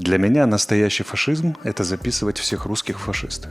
Для меня настоящий фашизм – это записывать всех русских в фашисты.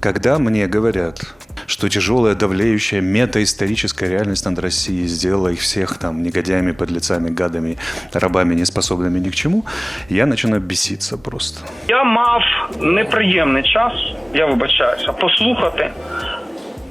Когда мне говорят, что тяжелая, давлеющая метаисторическая реальность над Россией сделала их всех там негодяями, подлецами, гадами, рабами, неспособными ни к чему, я начинаю беситься просто. Я мав неприємний час, я вибачаюся, послухати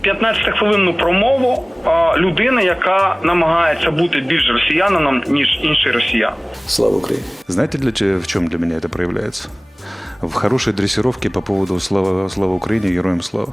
15-хвилинну промову а, людини, яка намагається бути більш росіянином, ніж інший росіян. Слава Украине! Знаете, для, че- в чем для меня это проявляется? В хорошей дрессировке по поводу слава, слава Украине, героям слава.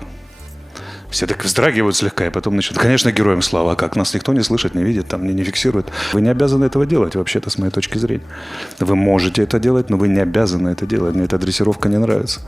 Все так вздрагивают слегка, и потом начнут, конечно, героям слава, а как? Нас никто не слышит, не видит, там не, не фиксирует. Вы не обязаны этого делать, вообще-то, с моей точки зрения. Вы можете это делать, но вы не обязаны это делать. Мне эта дрессировка не нравится.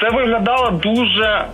Це виглядало дуже.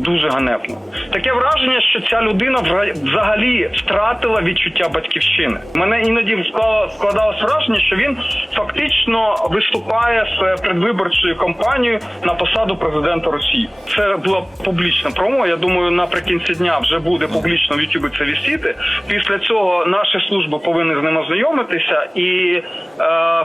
Дуже ганебно. Таке враження, що ця людина взагалі втратила відчуття батьківщини. Мене іноді складалось враження, що він фактично виступає з предвиборчою кампанією на посаду президента Росії. Це була публічна промова. Я думаю, наприкінці дня вже буде публічно в Ютубі це вісіти. Після цього наші служби повинні з ним ознайомитися, і е,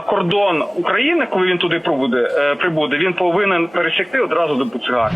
кордон України, коли він туди прибуде, е, прибуде, він повинен пересікти одразу до Буцегарі.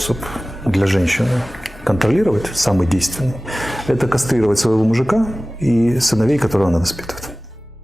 способ для женщины контролировать, самый действенный, это кастрировать своего мужика и сыновей, которые она воспитывает.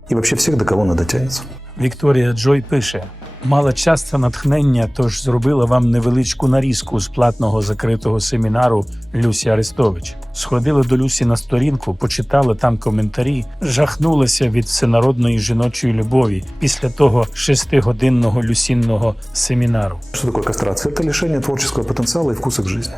И вообще всех, до кого она дотянется. Вікторія Джой пише: мала час та натхнення, тож зробила вам невеличку нарізку з платного закритого семінару Люсі Арестович. Сходила до Люсі на сторінку, почитала там коментарі, жахнулася від всенародної жіночої любові після того шестигодинного люсінного семінару. Что такое кастрация? Это лишение творческого потенциала и вкуса к жизни.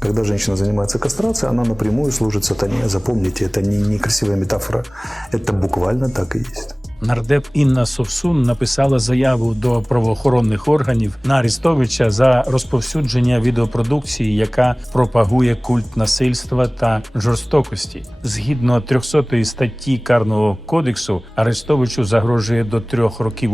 Когда женщина занимается кастрацией, она напрямую служит сатане. Запомните, это не некрасивая метафора. Это буквально так и есть. Нардеп Інна Совсун написала заяву до правоохоронних органів на Арестовича за розповсюдження відеопродукції, яка пропагує культ насильства та жорстокості. Згідно 300 статті Карного кодексу, Арестовичу загрожує до трьох років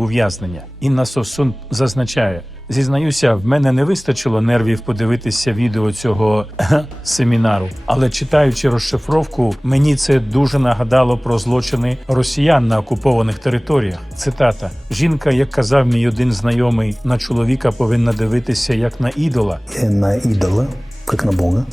ув'язнення. Інна Совсун зазначає. Зізнаюся, в мене не вистачило нервів подивитися відео цього семінару, але читаючи розшифровку, мені це дуже нагадало про злочини росіян на окупованих територіях. Цитата: жінка, як казав мій один знайомий, на чоловіка повинна дивитися як на ідола. И на идола, как на Бога,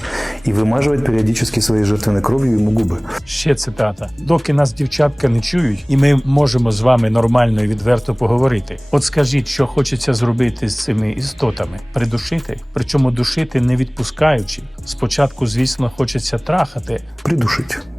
и вимажувати періодично свої жертвенной кров'ю йому губи. Ще цитата: доки нас дівчатка не чують, і ми можемо з вами нормально і відверто поговорити. От скажіть, що хочеться зробити з цими істотами: придушити, причому душити не відпускаючи. Спочатку, звісно, хочеться трахати, Придушить.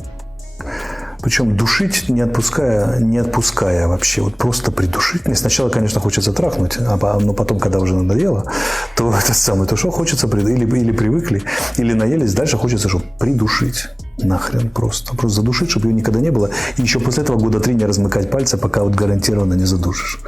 Причем душить, не отпуская, не отпуская вообще, вот просто придушить. Мне сначала, конечно, хочется трахнуть, но потом, когда уже надоело, то это самое, то что хочется, или, или привыкли, или наелись, дальше хочется, что придушить Нахрен просто. Просто задушить, чтобы ее никогда не было. И еще после этого года три не размыкать пальцы, пока вот гарантированно не задушишь.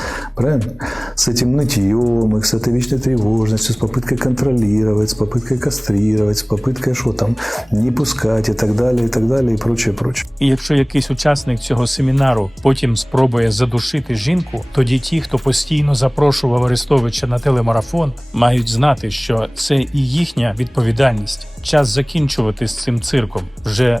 Правильно? С этим нытьем, их, с этой вечной тревожностью, с попыткой контролировать, с попыткой кастрировать, с попыткой что там, не пускать и так далее, и так далее, и прочее, прочее. І якщо якийсь учасник цього семінару потім спробує задушити жінку, тоді ті, хто постійно запрошував Арестовича на телемарафон, мають знати, що це і їхня відповідальність. Час закінчувати з цим цирком вже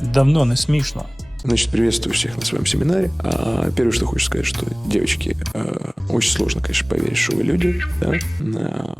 давно не смішно. Значит, приветствую всех на своем семинаре. А, Первое, что хочу сказать, что, девочки, э, очень сложно, конечно, поверить, что вы люди, да. А,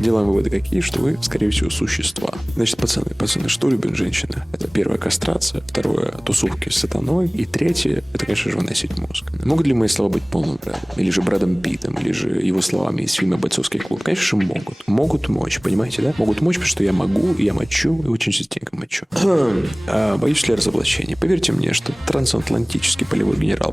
Делаем выводы какие, что вы, скорее всего, существа. Значит, пацаны, пацаны, что любят женщины? Это первое кастрация, второе тусовки с сатаной, и третье, это, конечно же, выносить мозг. Могут ли мои слова быть полным Брэдом? Или же Брэдом Питом? Или же его словами из фильма «Бойцовский клуб»? Конечно могут. Могут мочь, понимаете, да? Могут мочь, потому что я могу, я мочу, и очень частенько мочу. А, Боюсь ли разоблачения? Поверьте мне, что трансатлантический полевой генерал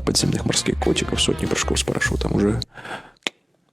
подземных морских котиков сотни прыжков с парашютом уже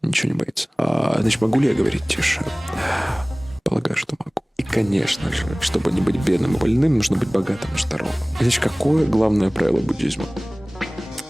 ничего не боится. А, значит, могу ли я говорить тише? Полагаю, что могу. И, конечно же, чтобы не быть бедным и больным, нужно быть богатым и здоровым. Значит, какое главное правило буддизма?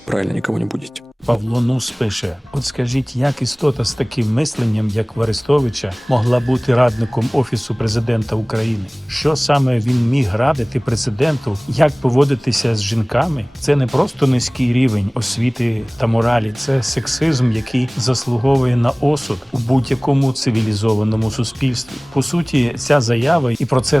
Правильно, никого не будете. Павло Нус пише: От скажіть, як істота з таким мисленням, як Арестовича, могла бути радником офісу президента України? Що саме він міг радити президенту, як поводитися з жінками? Це не просто низький рівень освіти та моралі, це сексизм, який заслуговує на осуд у будь-якому цивілізованому суспільстві. По суті, ця заява, і про це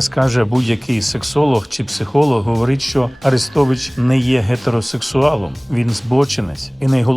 скаже будь-який сексолог чи психолог, говорить, що Арестович не є гетеросексуалом, він збочинець. І найголовніше,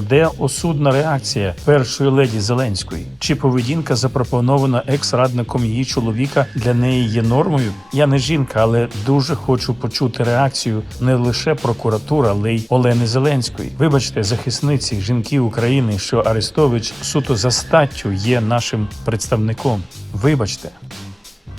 де осудна реакція першої леді Зеленської? Чи поведінка запропонована екс-радником її чоловіка для неї є нормою? Я не жінка, але дуже хочу почути реакцію не лише прокуратура, але й Олени Зеленської. Вибачте, захисниці жінки України, що Арестович суто за статтю є нашим представником. Вибачте.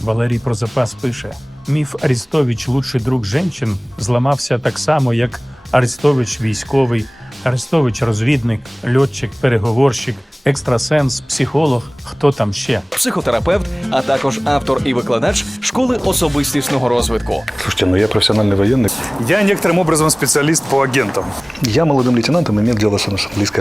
Валерій Прозапас пише: міф Арестович лучший друг женщин зламався так само, як Арестович військовий, Арестович розвідник, льотчик, переговорщик, екстрасенс, психолог, хто там ще. психотерапевт, а також автор і викладач школи особистісного розвитку. Слушайте, ну я профессиональный военный. Я некоторым образом специалист по агентам. Я молодым лейтенантом имел дело с английской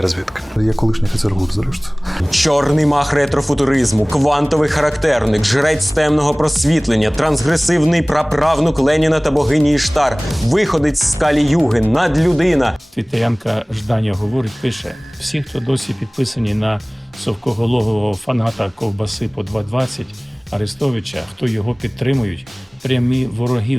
разведкой. Я колышний офицер ГУР, зрештою. Чорний мах ретрофутуризму, квантовий характерник, жрець темного просвітлення, трансгресивний праправнук Леніна та богині Іштар, виходець з Калі Юги, надлюдина. Твітерянка Жданя говорить, пише: всі, хто досі підписані на совкоголового фаната ковбаси по 2.20 Арестовича, хто його підтримують, прямі вороги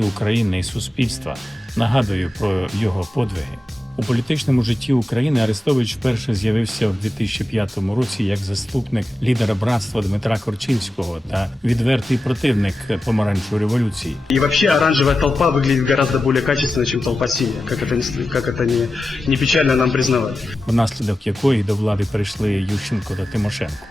України і суспільства. Нагадую про його подвиги. У політичному житті України Арестович вперше з'явився в 2005 році як заступник лідера братства Дмитра Корчинського та відвертий противник помаранчевої революції. И вообще оранжевая толпа выглядит гораздо более качественно, чем толпа синяя, как это, не, как это не, не печально нам признавать. внаслідок якої до влади прийшли Ющенко та Тимошенко.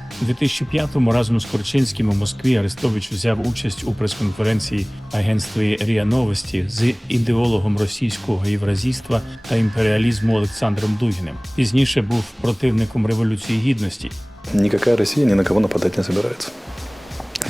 У 2005-му разом з Корчинським у Москві Арестович взяв участь у прес-конференції агентстві РІА Новості з ідеологом російського євразійства та імперіалізму Олександром Дугіним. Пізніше був противником революції гідності. Ніяка Росія ні на кого нападать не збирається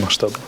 Масштабно.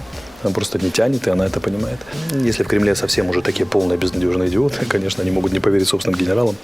Она просто не тянет, и она это понимает. Если в Кремле совсем уже такие полные безнадежные идиоты, конечно, они могут не поверить собственным генералам,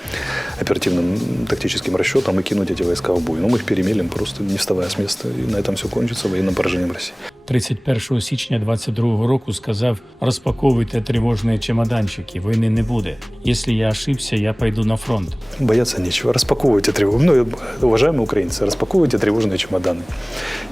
оперативным тактическим расчетам и кинуть эти войска в бой. Но мы их перемелим просто не вставая с места, и на этом все кончится военным поражением России. 31 січня 22 року сказав: розпаковуйте тривожні чемоданчики, війни не буде. Якщо я ошибся, я пойду на фронт. Бояться нечего. Распаковывайте тревогу. Ну, уважаемые украинцы, распаковывайте тревожные чемоданы.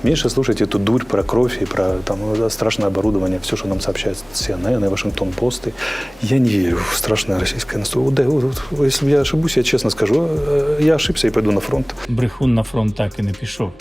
Меньше слушайте эту дурь про кровь и про там, э, страшное оборудование, все, что нам сообщает CNN и Вашингтон Посты. Я не верю в страшное российское настроение. Вот, да, вот, вот, если я ошибусь, я честно скажу, э, я ошибся и пойду на фронт. Брехун на фронт так і не пішов.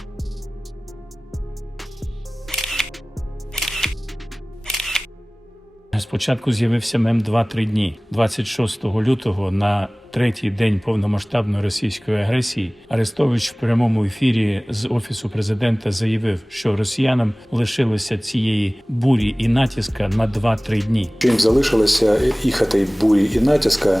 Спочатку з'явився мем 2-3 дні. 26 лютого на третій день повномасштабної російської агресії Арестович в прямому ефірі з офісу президента заявив, що росіянам лишилося цієї бурі і натиска на 2-3 дні. Їм залишилося їх этой бурі і натиска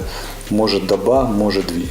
може доба, може дві.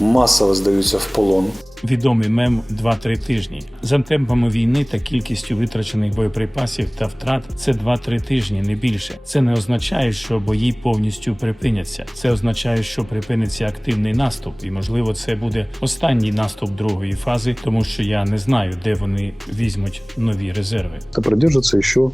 Масово здаються в полон. Відомий мем 2-3 тижні. За темпами війни та кількістю витрачених боєприпасів та втрат це 2-3 тижні, не більше. Це не означає, що бої повністю припиняться. Це означає, що припиниться активний наступ, і можливо, це буде останній наступ другої фази, тому що я не знаю, де вони візьмуть нові резерви. Это продержится еще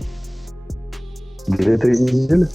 2-3 недели.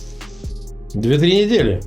Две-три недели.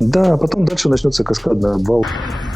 Да, а потом дальше начнется каскадный обвал.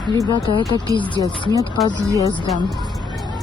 Ребята, это пиздец. Нет подъезда.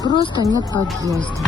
Просто нет подъезда.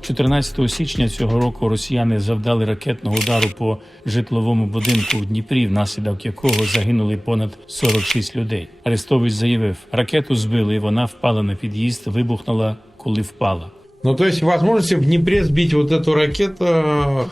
14 січня цього року росіяни завдали ракетного удару по житловому будинку в Дніпрі, внаслідок якого загинули понад 46 людей. Арестович заявив, ракету збили, і вона впала на під'їзд, вибухнула, коли впала. Ну, то есть возможности в Днепре сбить вот эту ракету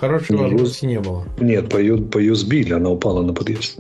хорошей Ну, возможности не было. Нет, по ее, по ее сбили, она упала на подъезд.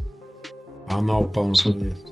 А Она упала на подъезд.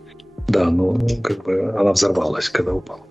Да, но как бы она взорвалась, когда упала.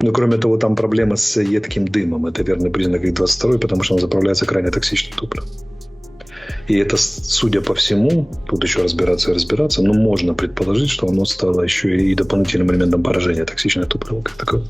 Ну, кроме того, там проблема с едким дымом. Это верный признак их 22 потому что он заправляется крайне токсичным топливом. И это, судя по всему, тут еще разбираться и разбираться, но можно предположить, что оно стало еще и дополнительным элементом поражения токсичное топливо как таковое.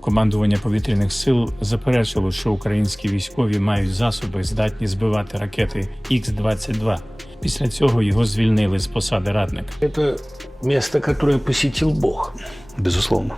Командування повітряних сил заперечило, що українські військові мають засоби, здатні збивати ракети Х-22. Після цього його звільнили з посади радника. Це місце, которое посетил Бог. Безусловно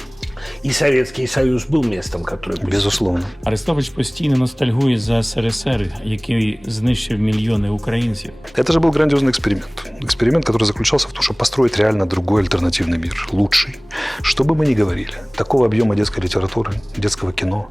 И Советский Союз был местом, которое посетил. Безусловно. Арестович постійно ностальгує за СРСР, який знищив мільйони українців. Это же был грандиозный эксперимент. Эксперимент, который заключался в том, чтобы построить реально другой альтернативный мир, лучший. Что бы мы ни говорили, такого объема детской литературы, детского кино,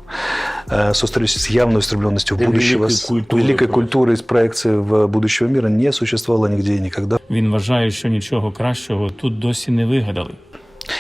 э, с, устр- с явной устремленностью в Да будущего, великой с культуры великой просто. культуры, с проекции в будущего мира не существовало нигде и никогда. Він вважає, що нічого кращого тут досі не вигадали.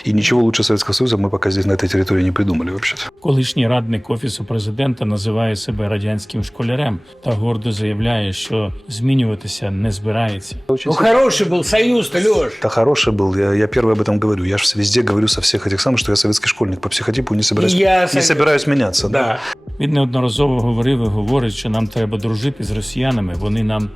И ничего лучше Советского Союза мы пока здесь, на этой территории, не придумали вообще-то. Колишній радник офісу президента називає себе радянським школярем та гордо заявляє, що змінюватися не збирається. Ну, хороший был Союз-то, Леш. Да хороший был, я, я первый об этом говорю. Я же везде говорю со всех этих самых, что я советский школьник по психотипу не собираюсь, И я не совет- собираюсь меняться. Да. Він неодноразово говорив і говорить, що нам треба дружити з росіянами, вони нам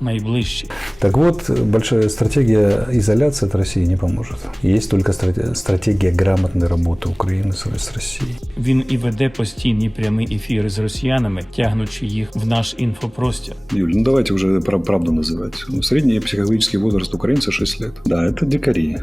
найближчі. Так вот, большая стратегия изоляции от России не поможет. Есть только страте- стратегия грамотной работы Украины с с Россией. Він і веде постійні прямі ефіри з росіянами, тягнучи їх в наш інфопростір. Юль, ну давайте уже пра- правду называть. Ну, Средний психологический возраст украинца 6 лет. Да, это дикари.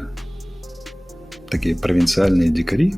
Такие провинциальные дикари,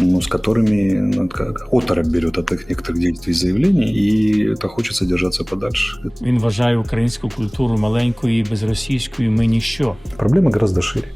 ну, с которыми ну, как, оторопь берет от их некоторых действий и заявлений, и это хочется держаться подальше. Він вважає українську культуру маленькою і без російської ми ніщо. Проблема гораздо шире.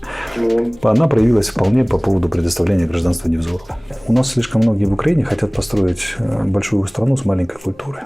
Она проявилась вполне по поводу предоставления гражданства Невзорову. У нас слишком многие в Украине хотят построить э, большую страну с маленькой культурой.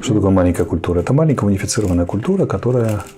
Что такое маленькая культура? Это маленькая унифицированная культура, которая э,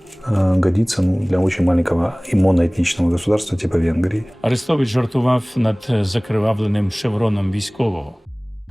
годится ну, для очень маленького и моноэтничного государства типа Венгрии. Арестович жартував над закривавленим шевроном військового.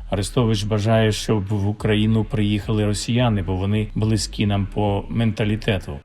Арестович бажає, щоб в Україну приїхали росіяни, бо вони близькі нам по менталітету.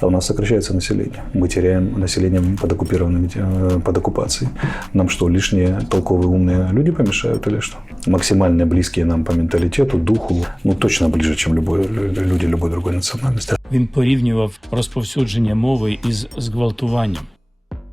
А у нас сокращается население. Мы теряем население под, оккупированными, э, под оккупацией. Нам что, лишние толковые умные люди помешают или что? Максимально близкие нам по менталитету, духу, ну точно ближе, чем любой, люди любой другой национальности. Він порівнював розповсюдження мови із зґвалтуванням.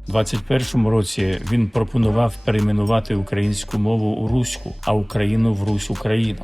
У 21-му році він пропонував перейменувати українську мову у руську, а Україну в Русь Україну.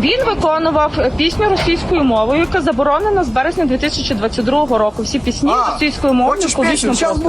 він виконував пісню російською мовою, яка заборонена з березня 2022 року. Всі пісні російською мовою публічно просто.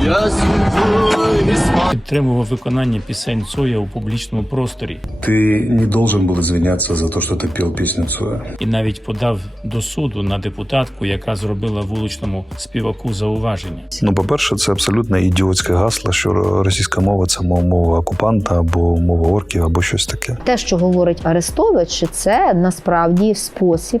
Підтримував виконання пісень Цоя у публічному просторі Ты не должен был извиняться за то, что ты пел песню Цоя. і навіть подав до суду на депутатку, яка зробила вуличному співаку зауваження. Ну, по-перше, це абсолютно ідіотське гасло, що російська мова це мова мова окупанта або мова орків, або щось таке. Те, що говорить Арестович, це насправді спосіб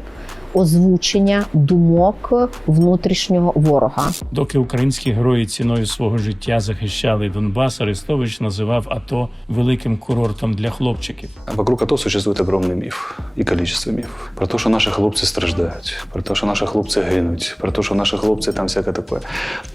озвучення думок внутрішнього ворога. Доки українські герої ціною свого життя захищали Донбас, Арестович називав АТО великим курортом для хлопчиків. Вокруг АТО существует огромный миф и количество мифов. Про то, что наши хлопцы страждают, про то, что наши хлопцы гинуть, про то, что наши хлопцы там всякое такое.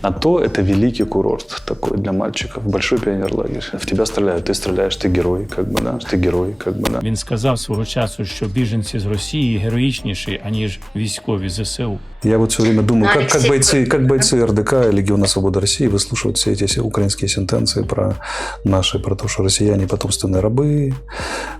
АТО – это великий курорт такой для мальчиков, большой пионерлагерь. В тебя стреляют, ты стреляешь, ты герой, как бы, да, ты герой, как бы, да. Він сказав свого часу, що біженці з Росії героїчніші аніж військові ЗСУ. Я вот все время думаю, как, как, бойцы, как бойцы РДК и Легиона Свободы России выслушивают все эти все украинские сентенции про наши, про то, что россияне потомственные рабы,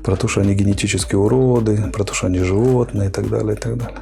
про то, что они генетические уроды, про то, что они животные и так далее, и так далее.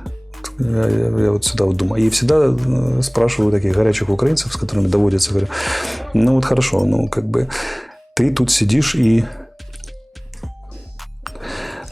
Я, я- я вот всегда вот думаю. И всегда э, спрашиваю таких горячих украинцев, с которыми доводится, говорю, ну вот хорошо, ну как бы ты тут сидишь и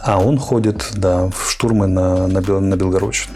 а он ходит, да, в штурмы на, на, Бел- на Белгородчину.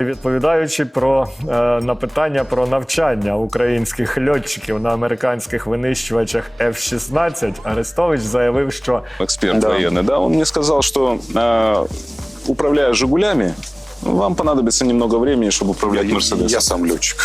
Відповідаючи про е, на питання про навчання українських льотчиків на американських винищувачах F-16, Арестович заявив, що эксперт военный, да, он мне сказал, что э, управляя «Жигулями», вам понадобится немного времени, чтобы управлять «Мерседесом». Я сам летчик.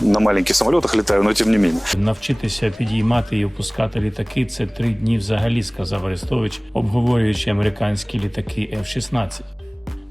На маленьких самолетах летаю, но тем не менее. Навчитися підіймати і опускати літаки це три дні взагалі, сказав Арестович, обговорюючи американські літаки F-16.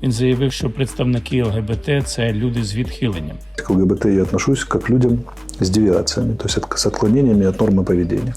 Він заявив, що представники ЛГБТ це люди з відхиленням. К ЛГБТ я отношусь как к людям с девиациями, то есть от- с отклонениями от нормы поведения.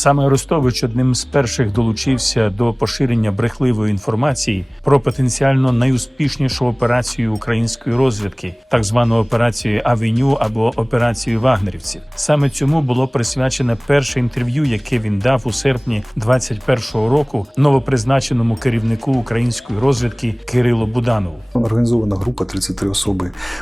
Саме Арестович одним з перших долучився до поширення брехливої інформації про потенціально найуспішнішу операцію української розвідки, так звану операцію Авеню або операцію вагнерівців. Саме цьому було присвячене перше інтерв'ю, яке він дав у серпні 21-го року новопризначеному керівнику української розвідки Кирилу Буданову. Организована группа 33 особи,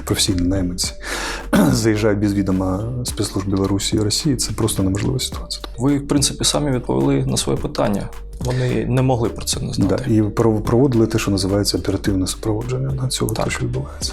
професійні найманці, заїжджають без відома спецслужб Білорусі і Росії. Це просто неможлива ситуація. Ви, в принципі, самі відповіли на своє питання. Вони не могли про це не знати. Да, і пров- проводили те, що називається оперативне супроводження на цього, те, що відбувається.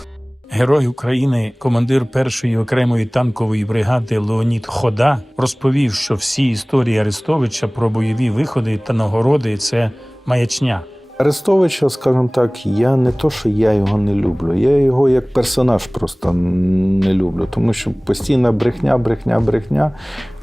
Герой України, командир першої окремої танкової бригади Леонід Хода розповів, що всі історії Арестовича про бойові виходи та нагороди це маячня. Арестовича, скажімо так, я не то, що я його не люблю, я його як персонаж просто не люблю, тому що постійна брехня, брехня, брехня.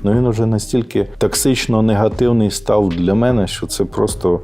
Ну він вже настільки токсично негативний став для мене, що це просто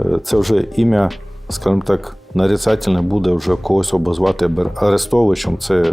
е, це вже ім'я, скажімо так, нарицательне буде вже когось обозвати Арестовичем. Це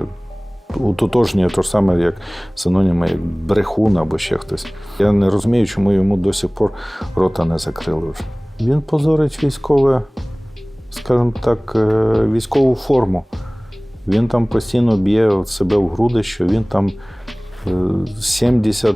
утотожнює те ж саме, як синоніми, як брехун або ще хтось. Я не розумію, чому йому до сих пор рота не закрили вже. Він позорить військове, скажімо так, е, військову форму. Він там постійно б'є себе в груди, що він там е, 70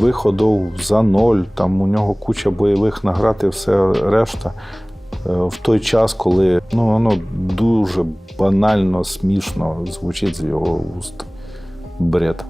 виходів за ноль, там у нього куча бойових наград і все решта. Е, В той час, коли ну, воно дуже банально, смішно звучить з його уст. Бред.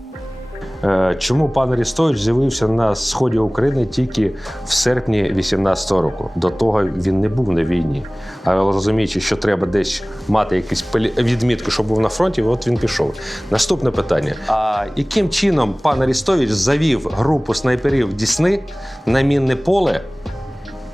Е, Чому пан Арістович з'явився на сході України тільки в серпні 18-го року? До того він не був на війні. А розуміючи, що треба десь мати якісь пелі- відмітки, щоб був на фронті, от він пішов. Наступне питання: а яким чином пан Арістович завів групу снайперів Дісни на мінне поле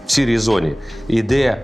в сірій зоні, і де,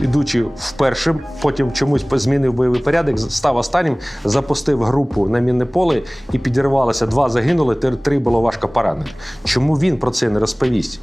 ідучи вперше, потім чомусь змінив бойовий порядок, став останнім, запустив групу на мінне поле і підірвалося. Два загинули, три було важко поранених. Чому він про це не розповість?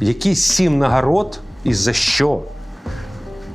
Які сім нагород і за що?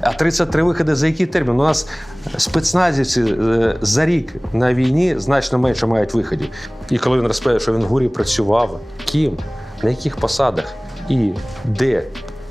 А 33 виходи за який термін? У нас спецназівці е, за рік на війні значно менше мають виходів. І коли він розповідає, що він в гурі працював, ким, на яких посадах і де.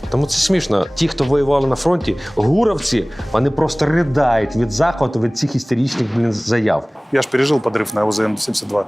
Тому це смішно. Ті, хто воювали на фронті, гуровці, вони просто ридають від захвату від цих істеричних блін, заяв. Я ж пережил подрыв на ОЗМ-72.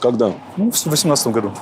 Когда? Ну, в 18 году.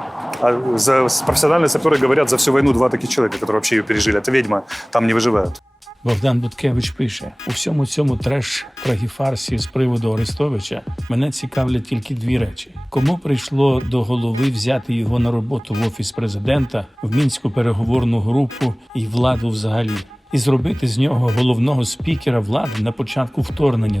А за, с- профессиональные саперы говорят, за всю войну два таких человека, которые вообще ее пережили. Это ведьма, там не выживают. Богдан Буткевич пише: у всьому цьому треш трагіфарсі з приводу Арестовича мене цікавлять тільки дві речі: кому прийшло до голови взяти його на роботу в офіс президента, в мінську переговорну групу і владу взагалі. І зробити з нього головного спікера влади на початку вторгнення,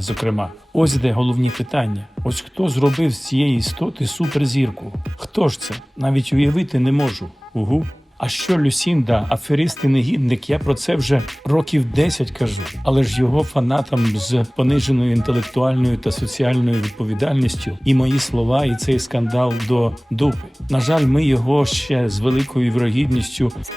зокрема, ось де головні питання: ось хто зробив з цієї істоти суперзірку? Хто ж це? Навіть уявити не можу. Угу. А що Люсінда, аферист і негідник, я про це вже років 10 кажу. Але ж його фанатам з пониженою інтелектуальною та соціальною відповідальністю і мої слова, і цей скандал до дупи. На жаль, ми його ще з великою вірогідністю в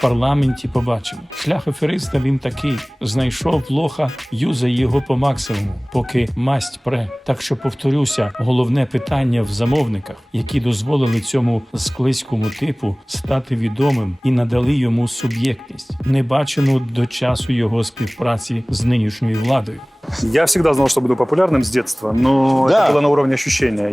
парламенті побачимо. Шлях афериста він такий: знайшов лоха, юзай його по максимуму, поки масть пре. Так що повторюся, головне питання в замовниках, які дозволили цьому склизькому типу стати відомим і надали йому суб'єктність, небачену до часу його співпраці з нинішньою владою. Я всегда знал, что буду популярным с детства, но Да. это было на уровне ощущения.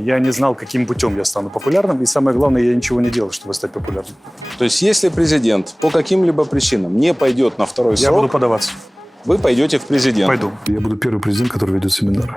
Я не знал, каким путем я стану популярным, и самое главное, я ничего не делал, чтобы стать популярным. То есть, если президент по каким-либо причинам не пойдет на второй Я срок, буду подаваться. вы пойдете в президент. Пойду. Я буду первый президент, который ведет семинары.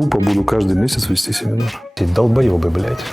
Тупо буду каждый месяц вести семинар. Долбоебы, блядь.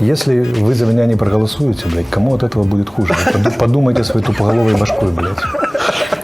Если вы за меня не проголосуете, блядь, кому от этого будет хуже? Подумайте своей тупоголовой башкой, блядь.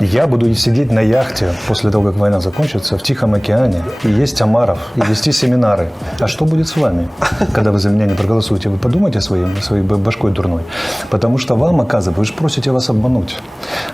Я буду сидеть на яхте после того, как война закончится, в Тихом океане, и есть омаров, и вести семинары. А что будет с вами, когда вы за меня не проголосуете? Вы подумайте своим, своей башкой дурной. Потому что вам, оказывается, вы же просите вас обмануть.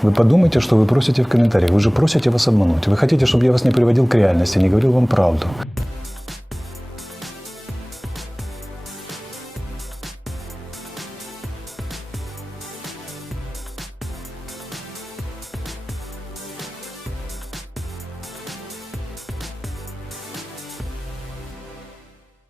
Вы подумайте, что вы просите в комментариях. Вы же просите вас обмануть. Вы хотите, чтобы я вас не приводил к реальности, не говорил вам правду.